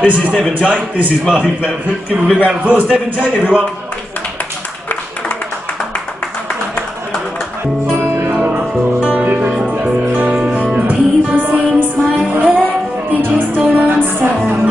This is Devinjade. This is Marty Blanford. Give a big round of applause. Devinjade, everyone. People see me they just don't understand.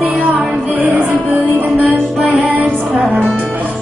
They are invisible, even though my is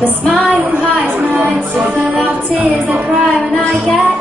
smile hides my tears, I cry when I get.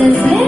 is it?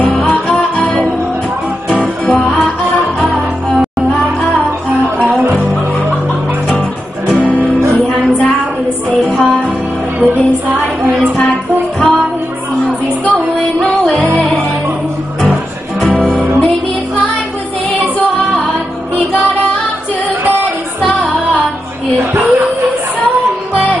be somewhere,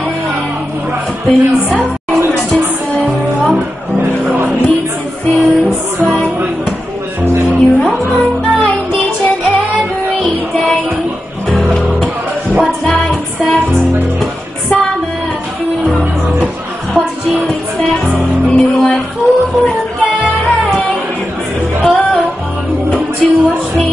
be somewhere.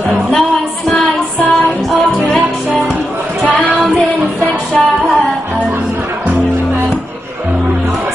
Lost my sight of direction, drowned in affection.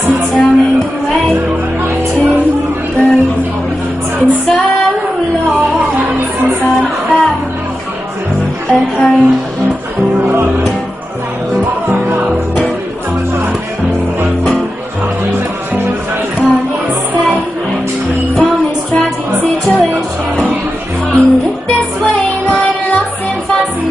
So tell me the way to go. It's been so long since I felt at home.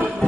Thank you.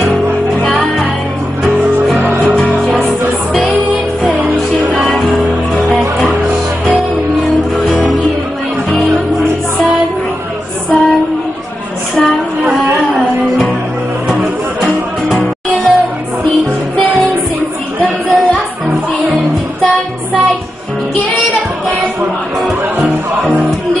Yeah.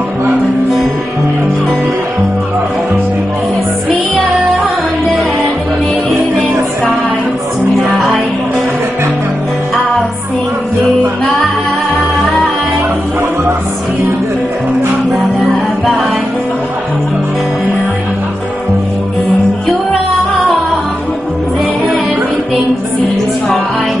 seems fine.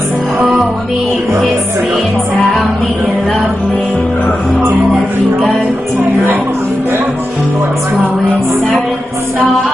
So hold me, kiss me, and tell me you love me. Don't let me go tonight. It's what we're starting to start.